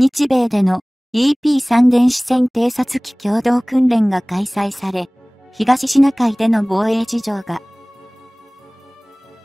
日米での EP3 電子戦偵察機共同訓練が開催され、東シナ海での防衛事情が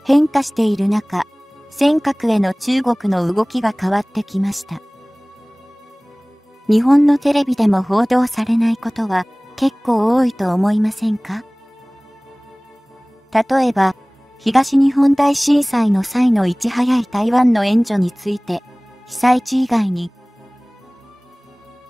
変化している中、尖閣への中国の動きが変わってきました。日本のテレビでも報道されないことは結構多いと思いませんか？例えば、東日本大震災の際のいち早い台湾の援助について、被災地以外に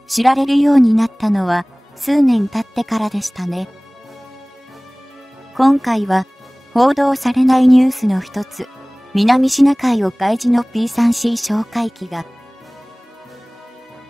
知られるようになったのは数年経ってからでしたね。今回は報道されないニュースの一つ、南シナ海を外事の P3C 哨戒機が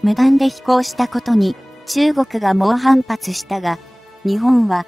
無断で飛行したことに中国が猛反発したが、日本は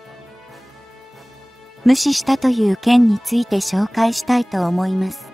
無視したという件について紹介したいと思います。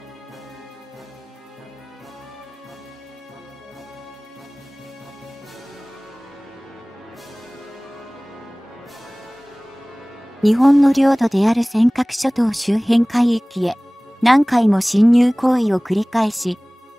日本の領土である尖閣諸島周辺海域へ何回も侵入行為を繰り返し、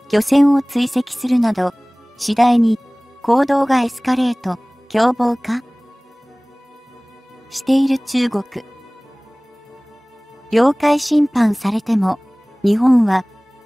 漁船を追跡するなど、次第に行動がエスカレート、凶暴化している中国。領海侵犯されても、日本は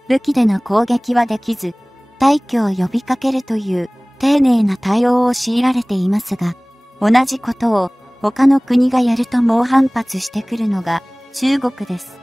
武器での攻撃はできず、退去を呼びかけるという丁寧な対応を強いられていますが、同じことを他の国がやると猛反発してくるのが中国です。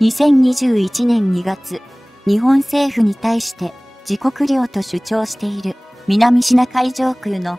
2021年2月、日本政府に対して自国領と主張している南シナ海上空の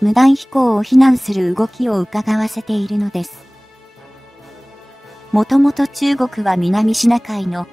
無断飛行を非難する動きを伺わせているのです。もともと中国は南シナ海の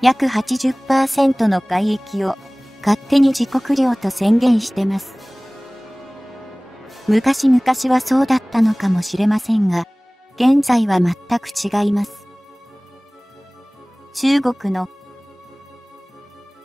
約80%の海域を勝手に自国領と宣言してます。昔々はそうだったのかもしれませんが、現在は全く違います。中国の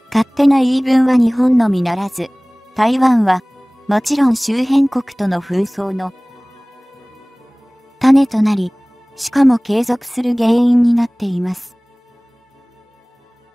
勝手な言い分は日本のみならず、台湾はもちろん周辺国との紛争の種となり、しかも継続する原因になっています。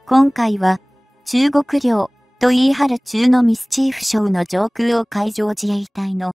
今回は中国領と言い張る中のミスチーフ省の上空を海上自衛隊の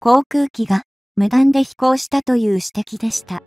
航空機が無断で飛行したという指摘でした。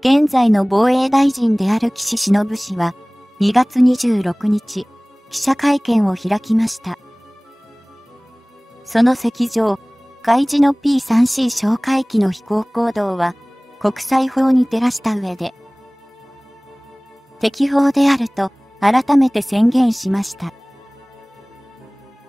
現在の防衛大臣である岸忍氏は、2月26日、記者会見を開きました。その席上、外事の P3C 哨戒機の飛行行動は、国際法に照らした上で、適法であると改めて宣言しました。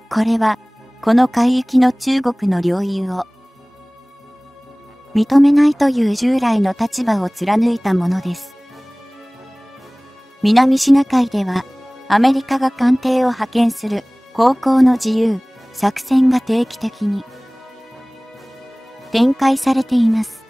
これは、この海域の中国の領有を認めないという従来の立場を貫いたものです。南シナ海では、アメリカが艦艇を派遣する航行の自由、作戦が定期的に展開されています。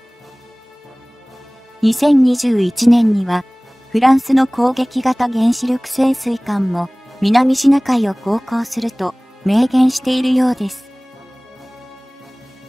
2021年には、フランスの攻撃型原子力潜水艦も南シナ海を航行すると明言しているようです。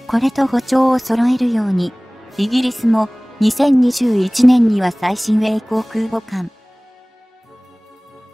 これと歩調を揃えるように、イギリスも2021年には最新鋭航空母艦、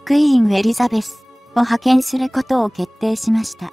クイーン・エリザベスを派遣することを決定しました。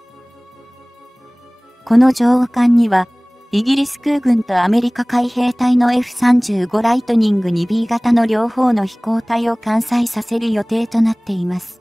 この上艦には、イギリス空軍とアメリカ海兵隊の F35 ライトニング 2B 型の両方の飛行体を艦載させる予定となっています。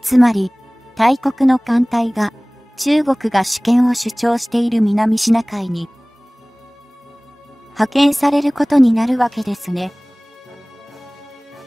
つまり、大国の艦隊が中国が主権を主張している南シナ海に派遣されることになるわけですね。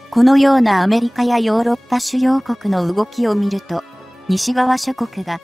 このようなアメリカやヨーロッパ主要国の動きを見ると、西側諸国が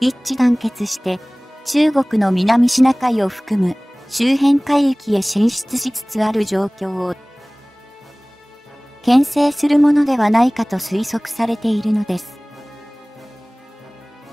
一致団結して中国の南シナ海を含む周辺海域へ進出しつつある状況を牽制するものではないかと推測されているのです。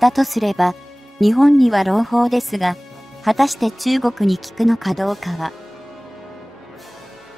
だとすれば、日本には朗報ですが、果たして中国に効くのかどうかは、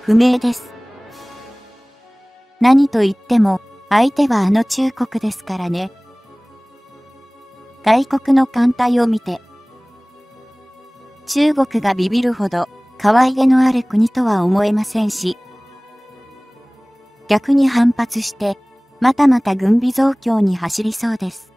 不明です。何と言っても、相手はあの中国ですからね。外国の艦隊を見て、中国がビビるほど可愛げのある国とは思えませんし、逆に反発して、またまた軍備増強に走りそうです。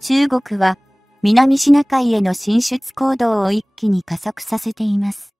中国は、南シナ海への進出行動を一気に加速させています。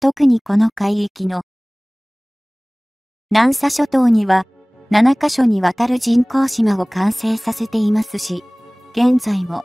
特にこの海域の南沙諸島には7カ所にわたる人工島を完成させていますし、現在も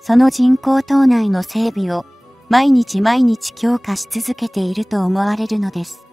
その人工島内の整備を毎日毎日強化し続けていると思われるのです。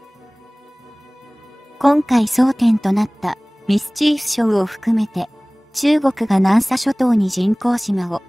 今回争点となったミスチーフ賞を含めて中国が南沙諸島に人工島を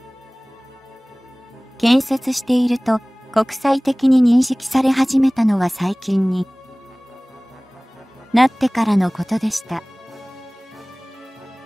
建設していると国際的に認識され始めたのは最近になってからのことでした。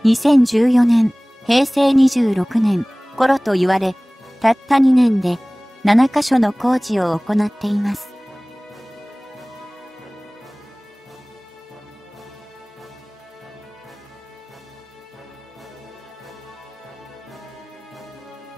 2014年、平成26年頃と言われ、たった2年で7カ所の工事を行っています。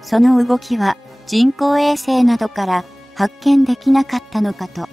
その動きは人工衛星などから発見できなかったのかと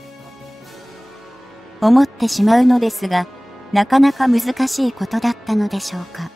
思ってしまうのですが、なかなか難しいことだったのでしょうか。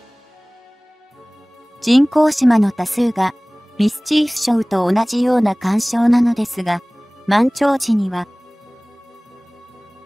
人工島の多数がミスチーフ礁と同じような干渉なのですが、満潮時には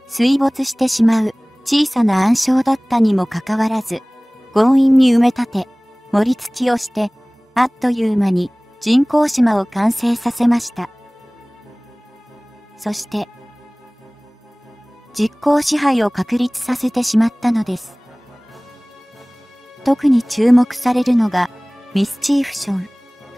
水没してしまう小さな暗礁だったにもかかわらず、強引に埋め立て、盛り付きをして、あっという間に人工島を完成させました。そして、実行支配を確立させてしまったのです。特に注目されるのが、ミスチーフ賞、フ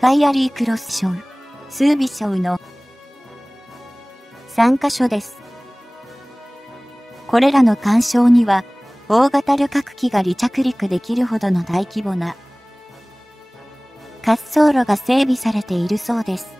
ァイアリークロス賞、スービ賞の3カ所です。これらの干渉には、大型旅客機が離着陸できるほどの大規模な滑走路が整備されているそうです。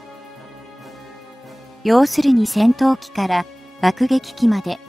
要するに戦闘機から爆撃機まで、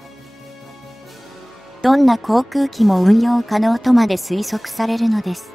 どんな航空機も運用可能とまで推測されるのです。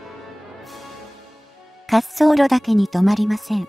滑走路だけに止まりません。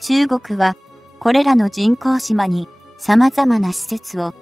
中国はこれらの人工島に様々な施設を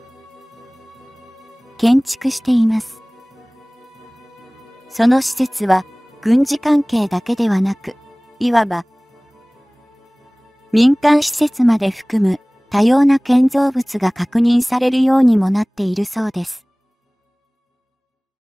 建築しています。その施設は軍事関係だけではなく、いわば、民間施設まで含む多様な建造物が確認されるようにもなっているそうです。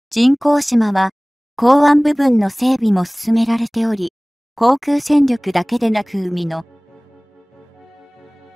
人工島は港湾部分の整備も進められており、航空戦力だけでなく海の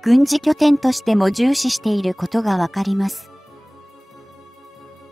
軍事拠点としても重視していることがわかります。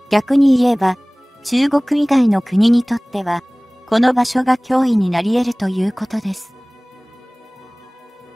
逆に言えば、中国以外の国にとっては、この場所が脅威になり得るということです。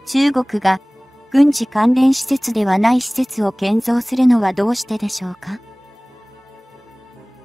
中国が軍事関連施設ではない施設を建造するのはどうしてでしょうか？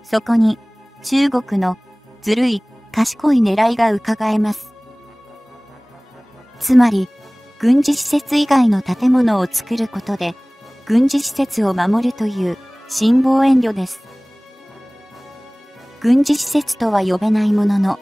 そこに中国のずるい、賢い狙いが伺えます。つまり、軍事施設以外の建物を作ることで、軍事施設を守るという辛抱遠慮です。軍事施設とは呼べないものの、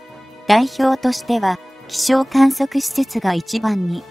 代表としては気象観測施設が一番に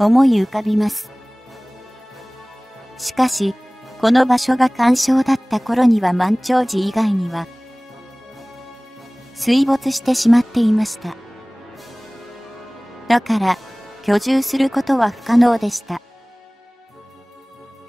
思い浮かびます。しかし、この場所が干渉だった頃には満潮時以外には水没してしまっていました。だから、居住することは不可能でした。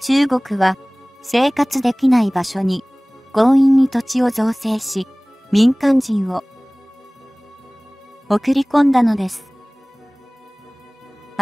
中国は生活できない場所に強引に土地を造成し、民間人を送り込んだのです。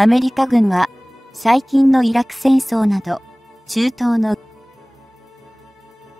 アメリカ軍は最近のイラク戦争など中東の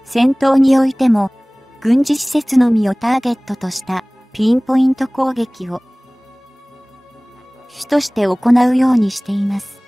戦闘においても軍事施設のみをターゲットとしたピンポイント攻撃を主として行うようにしています。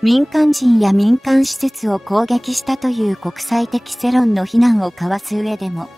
民間人や民間施設を攻撃したという国際的世論の非難を交わす上でも、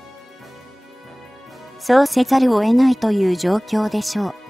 そうせざるを得ないという状況でしょう。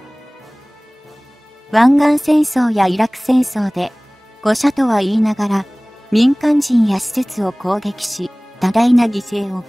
湾岸戦争やイラク戦争で、誤射とは言いながら、民間人や施設を攻撃し、多大な犠牲を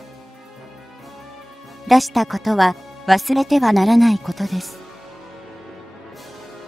出したことは忘れてはならないことです。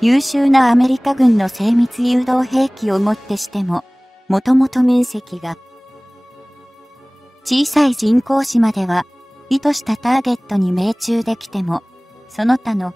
優秀なアメリカ軍の精密誘導兵器をもってしても、もともと面積が小さい人工島では、意図したターゲットに命中できても、その他の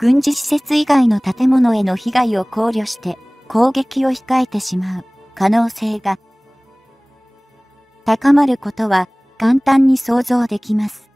軍事施設以外の建物への被害を考慮して攻撃を控えてしまう。可能性が。高まることは簡単に想像できます。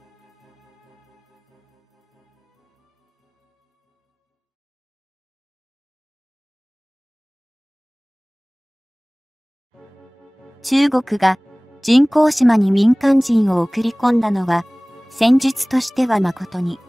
中国が人工島に民間人を送り込んだのは戦術としては誠に。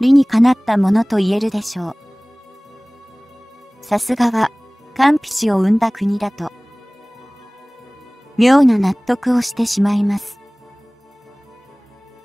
理にかなったものと言えるでしょう。さすがは、カンピ氏を生んだ国だと、妙な納得をしてしまいます。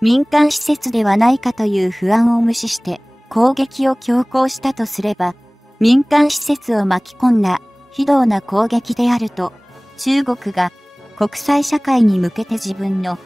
民間施設ではないかという不安を無視して攻撃を強行したとすれば、民間施設を巻き込んだ非道な攻撃であると、中国が国際社会に向けて自分の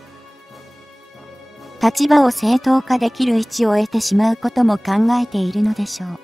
立場を正当化できる位置を得てしまうことも考えているのでしょう。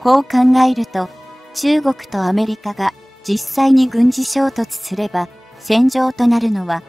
こう考えると、中国とアメリカが実際に軍事衝突すれば戦場となるのは、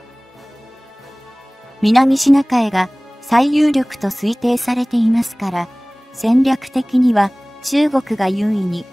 南シナ海が最有力と推定されていますから、戦略的には中国が優位に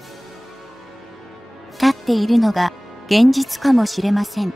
立っているのが現実かもしれません。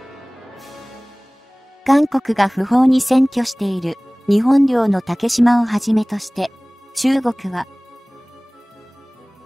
韓国が不法に占拠している日本領の竹島をはじめとして、中国は、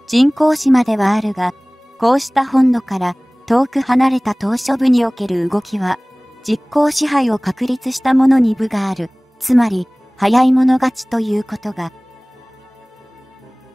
人工島ではあるが、こうした本土から遠く離れた島嶼部における動きは、実効支配を確立したものに部がある、つまり、早い者勝ちということが、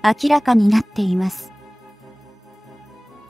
明らかになっています。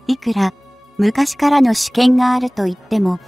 いくら、昔からの主権があると言っても、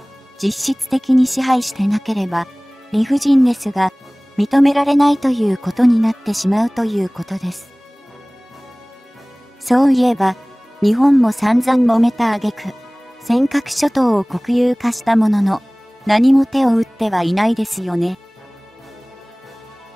実質的に支配してなければ、理不尽ですが、認められないということになってしまうということです。そういえば、日本も散々揉めた挙句、尖閣諸島を国有化したものの、何も手を打ってはいないですよね。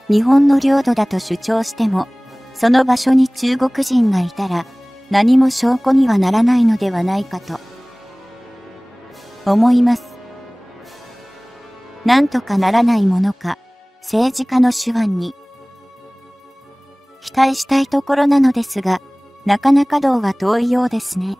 日本の領土だと主張しても、その場所に中国人がいたら、何も証拠にはならないのではないかと、思います。なんとかならないものか、政治家の手腕に、期待したいところなのですが、なかなか道は遠いようですね。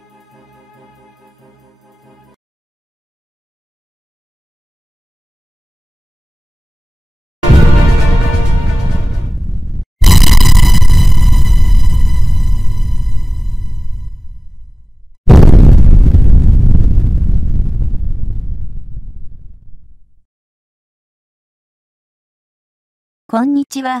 こんにちは。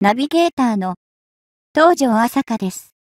ナビゲーターの東條朝香です。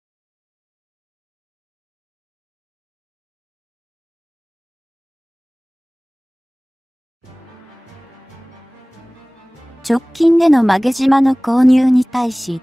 直近での曲げ島の購入に対し、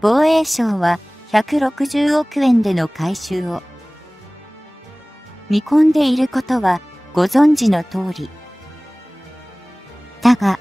防衛省は160億円での回収を見込んでいることはご存知の通り。だが、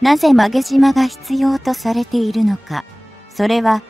なぜ曲げ島が必要とされているのか。それは、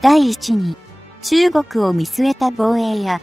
第一に、中国を見据えた防衛や、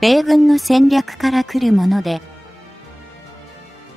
米軍の戦略から来るもので、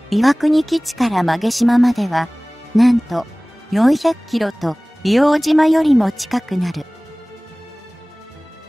岩国基地から曲げ島までは、なんと400キロと硫黄島よりも近くなる。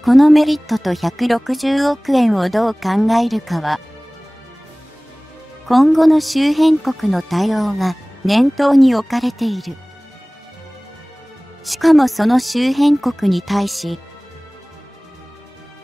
このメリットと160億円をどう考えるかは、今後の周辺国の対応が念頭に置かれている。しかもその周辺国に対し、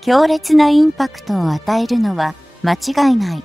強烈なインパクトを与えるのは間違いない。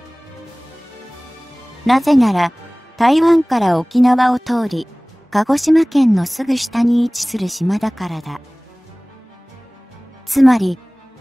なぜなら、台湾から沖縄を通り、鹿児島県のすぐ下に位置する島だからだ。つまり、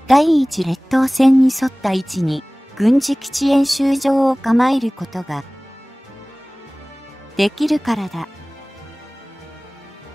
第一列島線に沿った位置に軍事基地演習場を構えることができるからだ。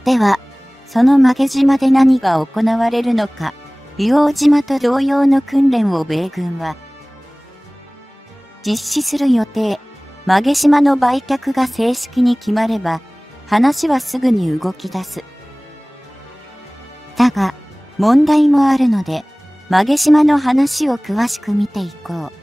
では、その曲げ島で何が行われるのか、硫黄島と同様の訓練を米軍は実施する予定。曲げ島の売却が正式に決まれば、話はすぐに動き出す。だが、問題もあるので、曲げ島の話を詳しく見ていこう。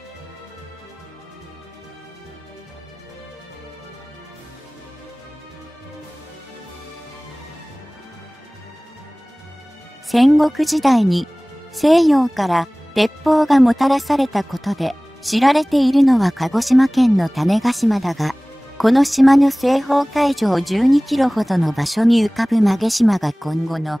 戦国時代に西洋から鉄砲がもたらされたことで知られているのは鹿児島県の種子島だが、この島の西方海上12キロほどの場所に浮かぶ曲げ島が今後の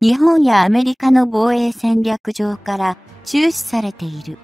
日本やアメリカの防衛戦略上から注視されている。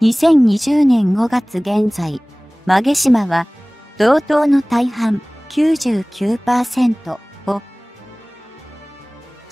2020年5月現在、曲げ島は同等の大半99%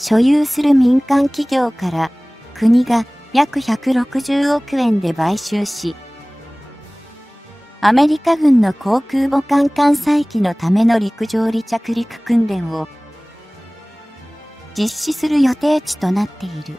所有する民間企業から国が約160億円で買収し、アメリカ軍の航空母艦艦載機のための陸上離着陸訓練を実施する予定地となっている。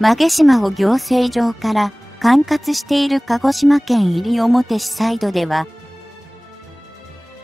曲島を行政上から管轄している鹿児島県西表市サイドでは、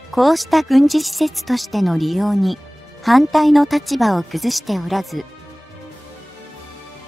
こうした軍事施設としての利用に反対の立場を崩しておらず、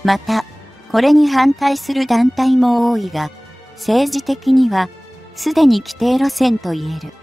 また、これに反対する団体も多いが、政治的には、すでに規定路線と言える。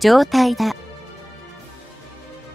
状態だ。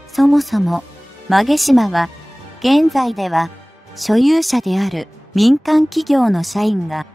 そもそも、曲げ島は、現在では、所有者である民間企業の社員が、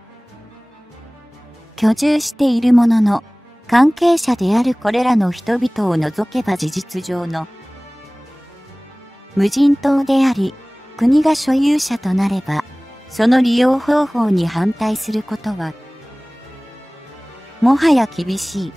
居住しているものの、関係者であるこれらの人々を除けば事実上の無人島であり、国が所有者となれば、その利用方法に反対することは、もはや厳しい。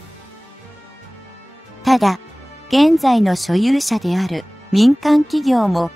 ただ、現在の所有者である民間企業も、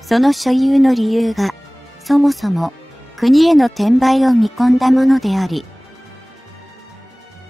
その所有の理由が、そもそも国への転売を見込んだものであり、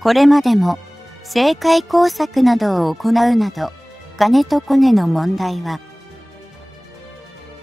これまでも政界工作などを行うなど、金とコネの問題は、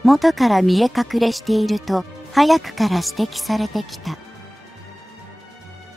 元から見え隠れしていると早くから指摘されてきた。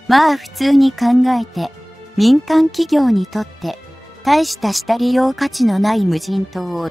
まあ普通に考えて民間企業にとって大した下利用価値のない無人島を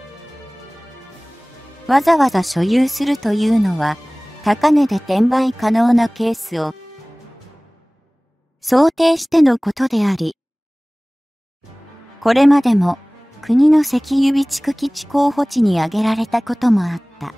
わざわざ所有するというのは高値で転売可能なケースを想定してのことであり、これまでも国の石油備蓄基地候補地に挙げられたこともあった。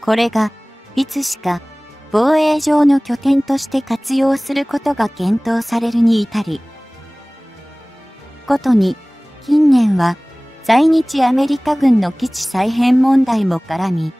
これが、いつしか、防衛上の拠点として活用することが検討されるに至り、ことに、近年は、在日アメリカ軍の基地再編問題も絡み、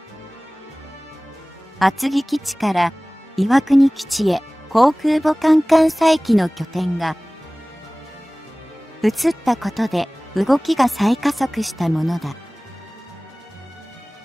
厚木基地から岩国基地へ航空母艦艦載機の拠点が移ったことで動きが再加速したものだ。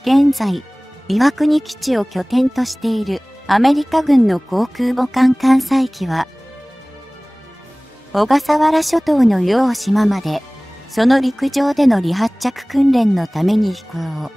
現在、岩国基地を拠点としているアメリカ軍の航空母艦艦載機は、小笠原諸島の両島まで、その陸上での離発着訓練のために飛行を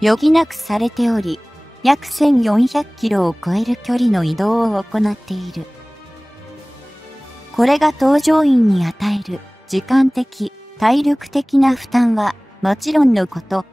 余儀なくされており、約1400キロを超える距離の移動を行っている。これが搭乗員に与える時間的、体力的な負担はもちろんのこと、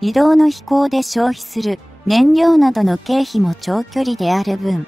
移動の飛行で消費する燃料などの経費も長距離である分、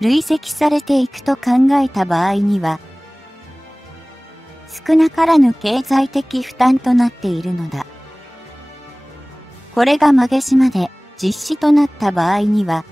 累積されていくと考えた場合には、少なからぬ経済的負担となっているのだ。これが曲げ島で実施となった場合には、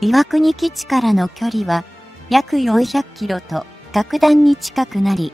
岩国基地からの距離は約400キロと格段に近くなり、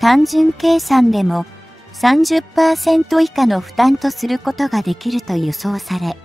単純計算でも30%以下の負担とすることができると予想され、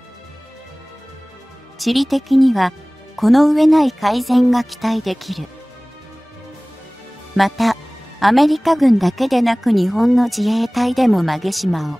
地理的にはこの上ない改善が期待できる。また、アメリカ軍だけでなく日本の自衛隊でも曲島を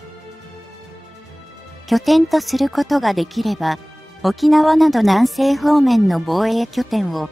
拠点とすることができれば、沖縄など南西方面の防衛拠点を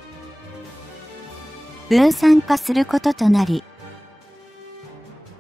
分散化することとなり、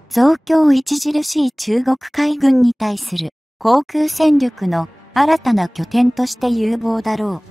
増強著しい中国海軍に対する航空戦力の新たな拠点として有望だろ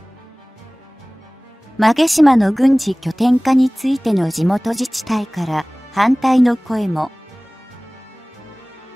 う。曲島の軍事拠点化についての地元自治体から反対の声も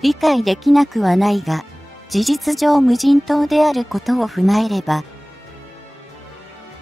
理解できなくはないが、事実上無人島であることを踏まえれば、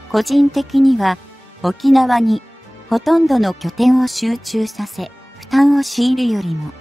個人的には沖縄にほとんどの拠点を集中させ、負担を強いるよりも、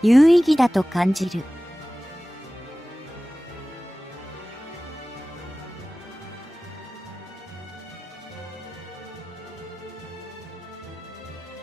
有意義だと感じる。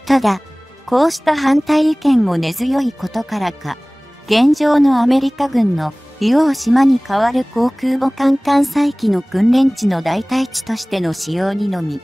ただ、こうした反対意見も根強いことからか、現状のアメリカ軍の硫黄島に代わる航空母艦艦載機の訓練地の代替地としての使用にのみ、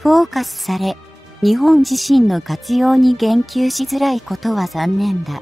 フォーカスされ、日本自身の活用に言及しづらいことは残念だ。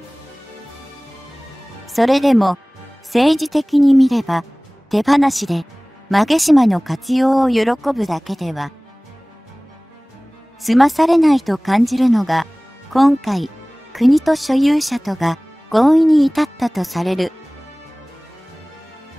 それでも、政治的に見れば、手放しで、曲島の活用を喜ぶだけでは、済まされないと感じるのが、今回、国と所有者とが合意に至ったとされる。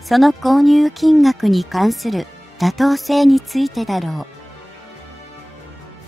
その購入金額に関する妥当性についてだろう。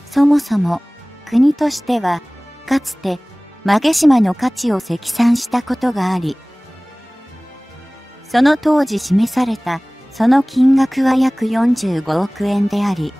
そもそも、国としては、かつて、曲島の価値を積算したことがあり、その当時示された、その金額は約45億円であり、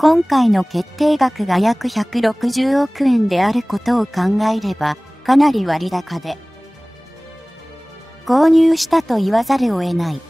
今回の決定額が約160億円であることを考えれば、かなり割高で、購入したと言わざるを得ない。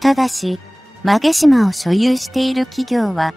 ただし、曲島を所有している企業は、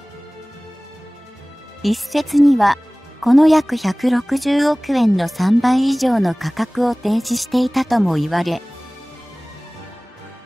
一説には、この約160億円の3倍以上の価格を提示していたとも言われ、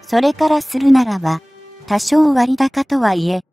それからするならば、多少割高とはいえ、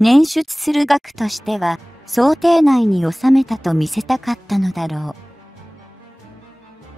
捻出する額としては想定内に収めたと見せたかったのだろ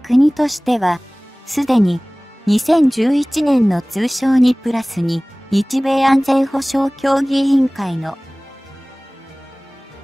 う。国としては、すでに2011年の通称にプラスに日米安全保障協議委員会の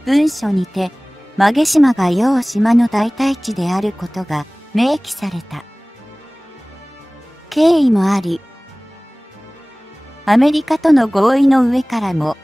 文書にて、曲島が洋島の代替地であることが明記された。経緯もあり、アメリカとの合意の上からも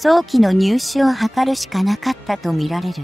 早期の入手を図るしかなかったとみられる。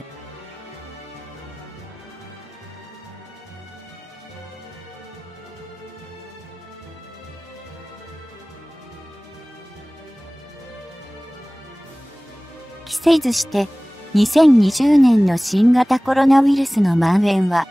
期せずして2020年の新型コロナウイルスの蔓延は、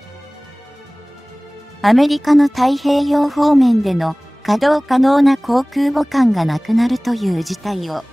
アメリカの太平洋方面での稼働可能な航空母艦がなくなるという事態を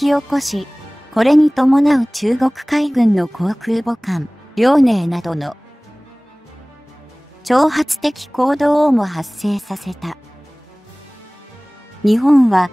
き起こし、これに伴う中国海軍の航空母艦、遼寧などの挑発的行動をも発生させた。日本は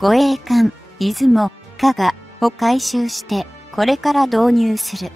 護衛艦、出雲、加賀を回収してこれから導入する。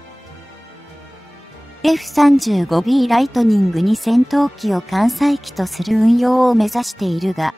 F35B ライトニングに戦闘機を艦載機とする運用を目指しているが、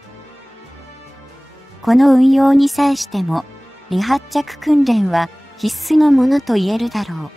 この運用に際しても離発着訓練は必須のものと言えるだろう。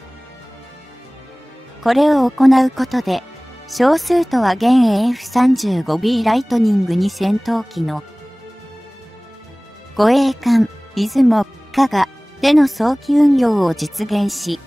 これを行うことで、少数とは現 AF35B ライトニングに戦闘機の護衛艦、出雲、加賀での早期運用を実現し、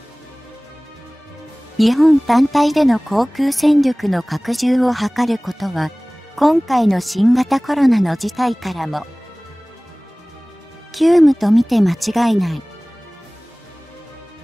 日本単体での航空戦力の拡充を図ることは今回の新型コロナの事態からも、急務と見て間違いない。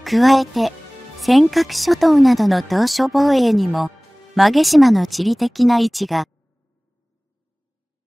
加えて、尖閣諸島などの島嶼防衛にも、曲げ島の地理的な位置が、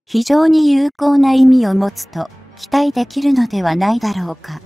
非常に有効な意味を持つと期待できるのではないだろうか。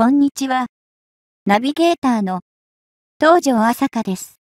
こんにちは。ナビゲーターの東條朝香です。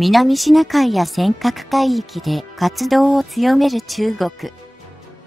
南シナ海や尖閣海域で活動を強める中国。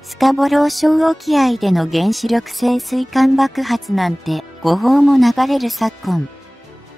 スカボロー小沖合での原子力潜水艦爆発なんて誤報も流れる昨今。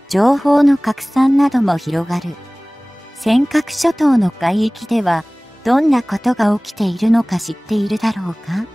情報の拡散なども広がる。尖閣諸島の海域では、どんなことが起きているのか知っているだろうか？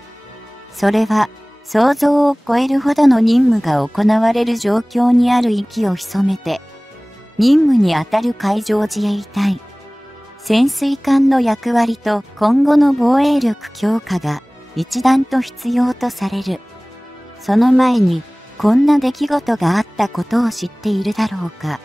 それは、想像を超えるほどの任務が行われる状況にある息を潜めて、任務に当たる海上自衛隊。潜水艦の役割と今後の防衛力強化が一段と必要とされる。その前に、こんな出来事があったことを知っているだろうか。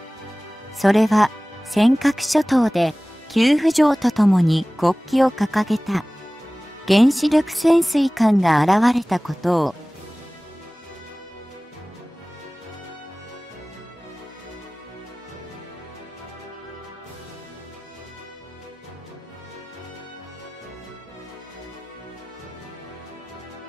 それは、尖閣諸島で、急浮上とともに国旗を掲げた、原子力潜水艦が現れたことを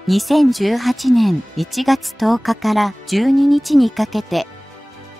2018年1月10日から12日にかけて、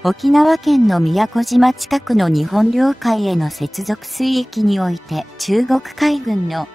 沖縄県の宮古島近くの日本領海への接続水域において中国海軍の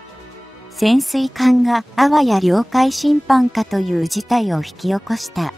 潜水艦があわや領海侵犯かという事態を引き起こした。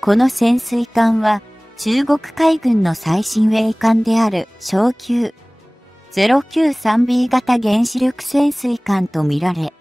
この潜水艦は中国海軍の最新鋭艦である小級 093B 型原子力潜水艦とみられ、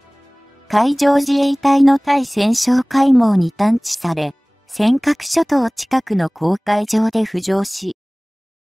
海上自衛隊の対戦勝海網に探知され、尖閣諸島近くの公海上で浮上し、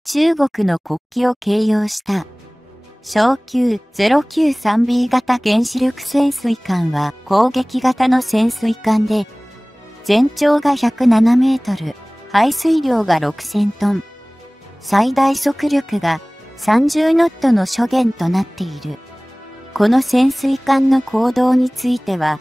中国の国旗を掲揚した。小級 093B 型原子力潜水艦は攻撃型の潜水艦で、全長が107メートル、排水量が6000トン、最大速力が30ノットの諸限となっている。この潜水艦の行動については、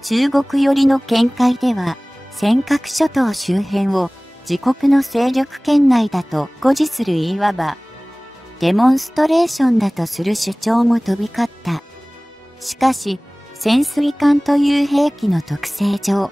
中国寄りの見解では、尖閣諸島周辺を自国の勢力圏内だと誇示するいわば、デモンストレーションだとする主張も飛び交った。しかし、潜水艦という兵器の特性上、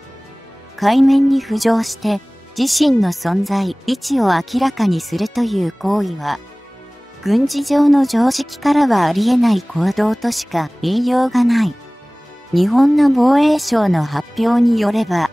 海面に浮上して自身の存在、位置を明らかにするという行為は、軍事上の常識からはありえない行動としか言いようがない。日本の防衛省の発表によれば、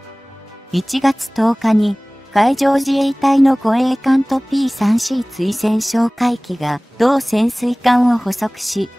1月10日に海上自衛隊の護衛艦と P3C 追戦哨戒機が同潜水艦を捕捉し、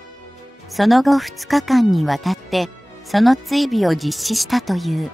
その後2日間にわたってその追尾を実施したという。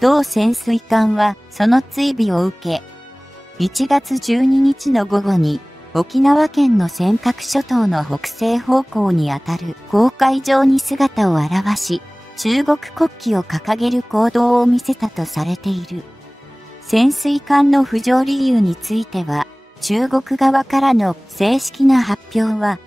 同潜水艦はその追尾を受け、1月12日の午後に沖縄県の尖閣諸島の北西方向にあたる公海上に姿を現し、中国国旗を掲げる行動を見せたとされている。潜水艦の浮上理由については、中国側からの正式な発表は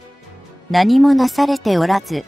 何もなされておらず、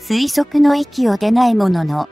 推測の域を出ないものの、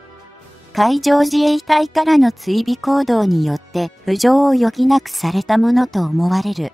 海上自衛隊からの追尾行動によって浮上を余儀なくされたものと思われる。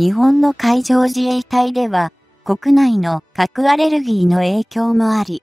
日本の海上自衛隊では国内の核アレルギーの影響もあり、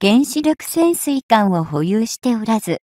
原子力潜水艦を保有しておらず、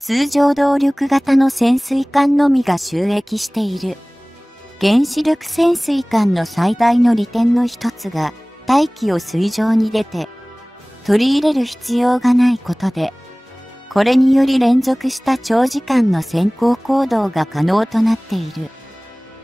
通常動力型の潜水艦のみが収益している。原子力潜水艦の最大の利点の一つが、大気を水上に出て、取り入れる必要がないことで、これにより連続した長時間の先行行動が可能となっている。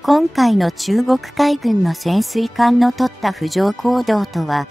今回の中国海軍の潜水艦の取った浮上行動とは、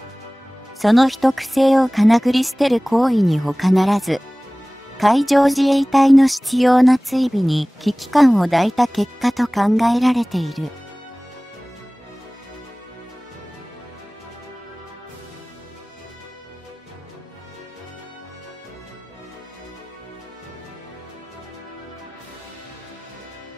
その秘匿性をかなぐり捨てる行為に他ならず、海上自衛隊の必要な追尾に危機感を抱いた結果と考えられている。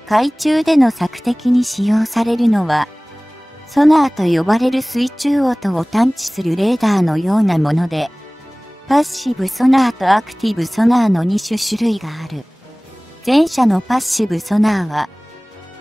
海中での索敵に使用されるのは、ソナーと呼ばれる水中音を探知するレーダーのようなもので、パッシブソナーとアクティブソナーの2種種類がある。前者のパッシブソナーは、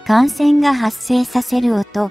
感染が発生させる音、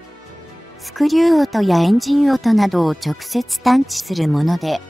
スクリュー音やエンジン音などを直接探知するもので、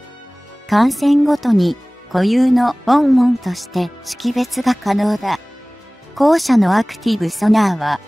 感染ごとに固有のボンモンとして識別が可能だ。後者のアクティブソナーは、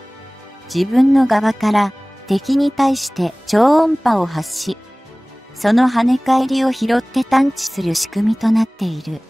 自分の側から敵に対して超音波を発し、その跳ね返りを拾って探知する仕組みとなっている。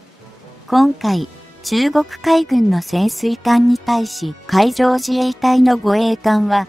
今回、中国海軍の潜水艦に対し海上自衛隊の護衛艦は、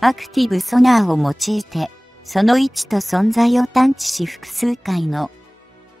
アクティブソナーを用いて、その位置と存在を探知し複数回の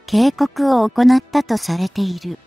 警告を行ったとされている。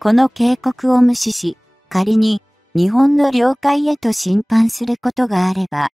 この警告を無視し、仮に日本の領海へと侵犯することがあれば、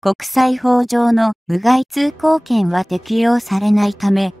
国際法上の無害通行権は適用されないため、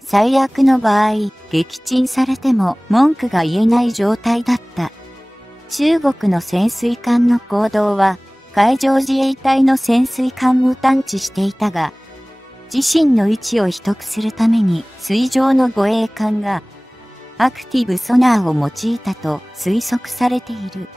最悪の場合、撃沈されても文句が言えない状態だった。中国の潜水艦の行動は、海上自衛隊の潜水艦を探知していたが、自身の位置を秘匿するために水上の護衛艦がアクティブソナーを用いたと推測されている。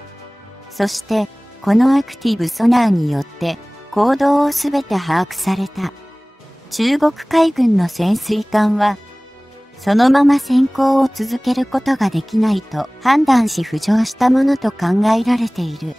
そして、このアクティブソナーによって行動をすべて把握された。中国海軍の潜水艦は、そのまま潜航を続けることができないと判断し浮上したものと考えられている。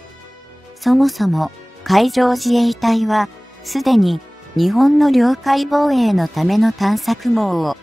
そもそも海上自衛隊はすでに日本の領海防衛のための探索網を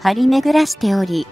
張り巡らしており、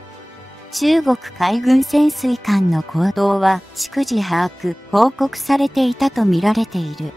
中国海軍潜水艦の行動は逐次把握、報告されていたとみられている。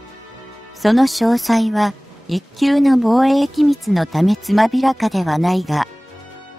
その詳細は、一級の防衛機密のためつまびらかではないが、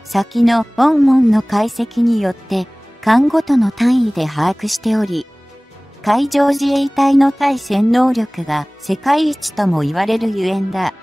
先の本門の解析によって、艦ごとの単位で把握しており、海上自衛隊の対戦能力が世界一とも言われるゆえんだ。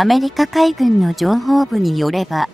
アメリカ海軍の情報部によれば、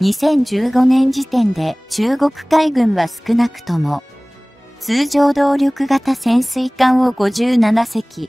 2015年時点で中国海軍は少なくとも、通常動力型潜水艦を57隻、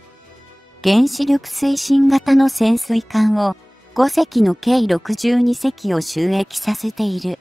原子力推進型の潜水艦を5隻の計62隻を収益させている。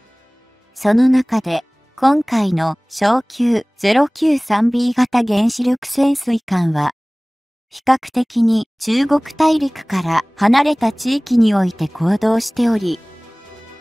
その中で、今回の小級 093B 型原子力潜水艦は、比較的に中国大陸から離れた地域において行動しており、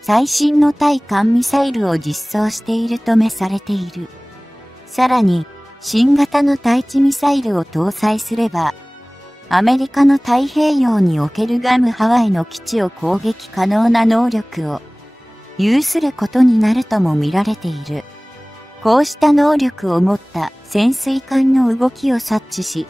最新の対艦ミサイルを実装しているとめされている。さらに、新型の対地ミサイルを搭載すれば、アメリカの太平洋におけるガムハワイの基地を攻撃可能な能力を有することになるとも見られている。こうした能力を持った潜水艦の動きを察知し、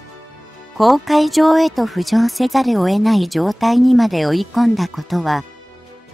公海上へと浮上せざるを得ない状態にまで追い込んだことは、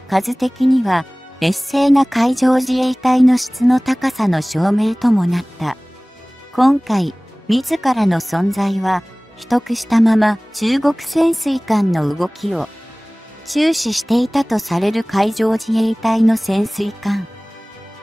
数的には劣勢な海上自衛隊の質の高さの証明ともなった。今回、自らの存在は、秘匿したまま中国潜水艦の動きを注視していたとされる海上自衛隊の潜水艦。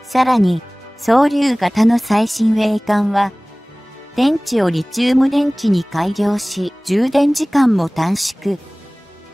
さらに、総流型の最新ウェイ管は、電池をリチウム電池に改良し、充電時間も短縮。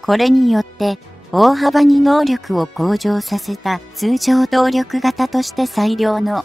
これによって、大幅に能力を向上させた通常動力型として最良の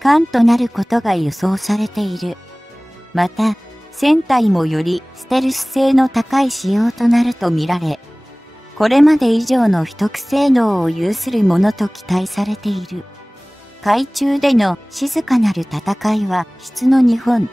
艦となることが予想されている。また、船体もよりステルス性の高い仕様となるとみられ、これまで以上の秘匿性能を有するものと期待されている。海中での静かなる戦いは質の日本。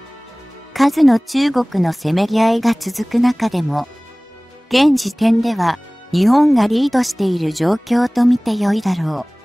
数の中国のせめぎ合いが続く中でも、現時点では日本がリードしている状況と見て良いだろう。